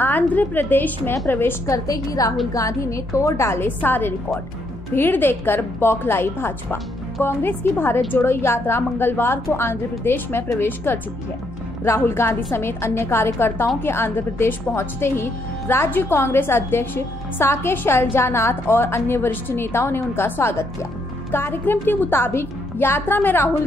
आंध्र प्रदेश में प्रवेश करते ही राहुल गांधी ने तोड़ डाले सारे रिकॉर्ड। भीड़ देखकर बौखलाई भाजपा। कांग्रेस की भारत जोड़ो यात्रा मंगलवार को आंध्र प्रदेश में प्रवेश कर चुकी है। राहुल गांधी समेत अन्य कार्यकर्ताओं के आंध्र प्रदेश पहुँचते ही राज्य कांग्रेस अध्यक्ष साके शैलजानाथ और अन्य वरिष्ठ नेताओं ने उनका स्वागत किया। कार्यक्रम के मुताबिक यात्रा में राहुल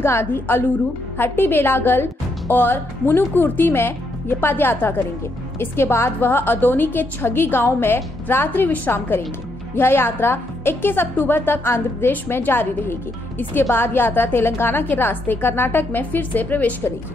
गांधी, अलूरू, हट्टी बेलागल और मुनुकुर्ती में ये पद यात्रा करेंगे। इसके बाद वह अदोनी के छगी गाँव में रात्रि विश्राम करेंगे। यह यात्रा 21 अक्टूबर तक आंध्र प्रदेश में जारी रहेगी। इसके बाद यात्रा तेलंगाना के रास्ते कर्नाटक में फिर से प्रवेश करेगी।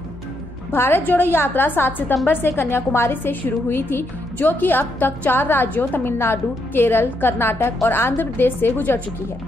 भारत जोड़ो यात्रा 7 सितंबर से कन्याकुमारी से शुरू हुई थी, जो कि अब तक चार राज्यों, तमिलनाडु, केरल, कर्नाटक और आंध्र प्रदेश से गुजर चुकी है।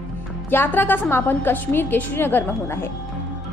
यात्रा का समापन कश्मीर के श्रीनगर में होना है।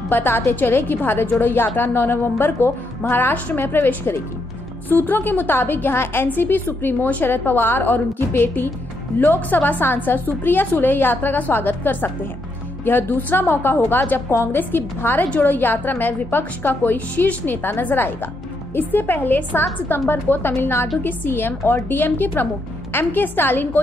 बताते चले कि भारत जोड़ो यात्रा 9 नवंबर को महाराष्ट्र में प्रवेश करेगी। सूत्रों के मुताबिक यहाँ एनसीपी सुप्रीमो शरद पवार और उनकी बेटी, लोकसभा सांसद सुप्रिया सुले यात्रा का स्वागत कर सकते हैं। यह दूसरा मौका होगा जब कांग्रेस की भारत जोड़ो यात्रा में विपक्ष का कोई शीर्ष नेता नज़र आएगा। इससे पहले 7 सितंबर को तमिलनाडु के सीएम और डीएम के प्रमुख एम के स्टालिन को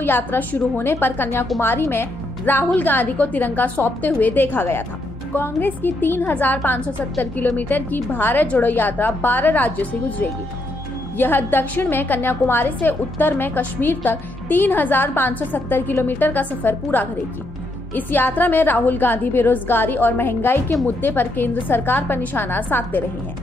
यात्रा शुरू होने पर कन्याकुमारी में राहुल गांधी को तिरंगा सौंपते हुए देखा गया था। कांग्रेस की 3,570 किलोमीटर की भारत जोड़ो यात्रा 12 राज्यों से गुजरेगी। यह दक्षिण में कन्याकुमारी से उत्तर में कश्मीर तक 3,570 किलोमीटर का सफ़र पूरा करेगी। इस यात्रा में राहुल गांधी बेरोजगारी और महँगाई के मुद्दे पर केंद्र सरकार पर निशाना साधते रहे हैं।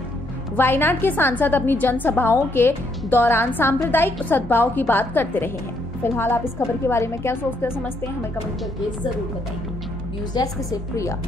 वायनाड के सांसद अपनी जनसभाओं के दौरान सांप्रदायिक सद्भाव की बात करते रहे हैं। फ़िलहाल आप इस खबर के बारे में क्या सोचते समझते हैं हमें कमेंट करके ज़रूर बताइए। न्यूज़ डेस्क से प्रिया।